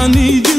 I need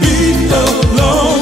Be alone.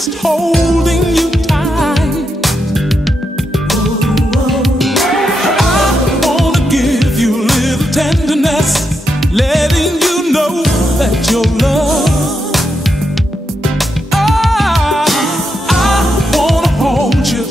just holding you tight. I wanna give you little tenderness, letting you know that your love. I, I wanna hold you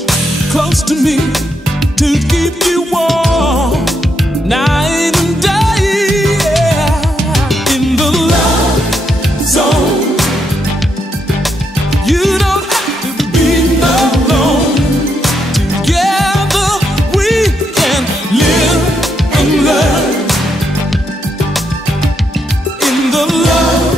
close to me.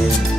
live.